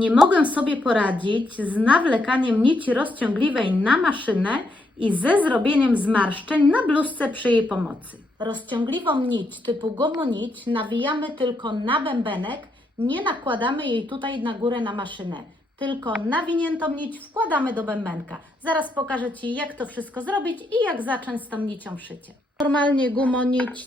Nie mogę sobie poradzić z nawlekaniem nici rozciągliwej na maszynę i ze zrobieniem zmarszczeń na bluzce przy jej pomocy. Rozciągliwą nić typu gomonić nawijamy tylko na bębenek, nie nakładamy jej tutaj na górę na maszynę. Tylko nawiniętą nić wkładamy do bębenka. Zaraz pokażę Ci, jak to wszystko zrobić i jak zacząć z tą nicią szycie. Normalnie gumonić,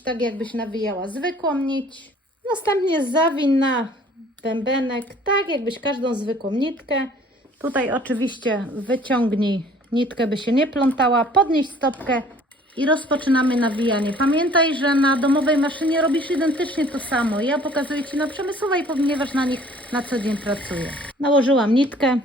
tak jakbyś nawijała zwykłą nić. Następnie zawin na bębenek, tak jakbyś każdą zwykłą nitkę. Tutaj oczywiście wyciągnij nitkę, by się nie plątała, podnieś stopkę i rozpoczynamy nawijanie. Pamiętaj, że na domowej maszynie robisz identycznie to samo. Ja pokazuję Ci na przemysłowej, ponieważ na nich na co dzień pracuję. Nałożyłam nitkę,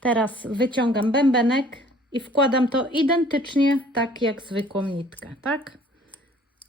teraz wyciągam bębenek i wkładam to identycznie tak jak zwykłą nitkę, tak?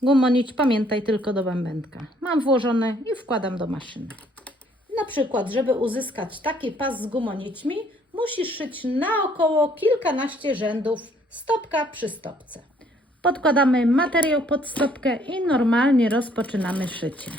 Gumonić pamiętaj tylko do bębenka. Mam włożone i wkładam do maszyny. Na przykład, żeby uzyskać taki pas z gumonićmi, musisz szyć naokoło kilkanaście rzędów, stopka przy stopce. Podkładamy materiał pod stopkę i normalnie rozpoczynamy szycie.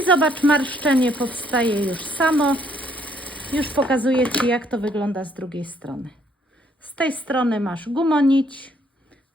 I zobacz, marszczenie powstaje już samo. Już pokazuję Ci, jak to wygląda z drugiej strony. Z tej strony masz gumonić,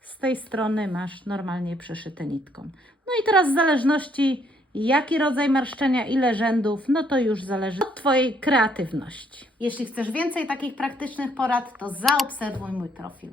z tej strony masz normalnie przeszyte nitką. No i teraz w zależności jaki rodzaj marszczenia, ile rzędów, no to już zależy od Twojej kreatywności. Jeśli chcesz więcej takich praktycznych porad, to zaobserwuj mój profil.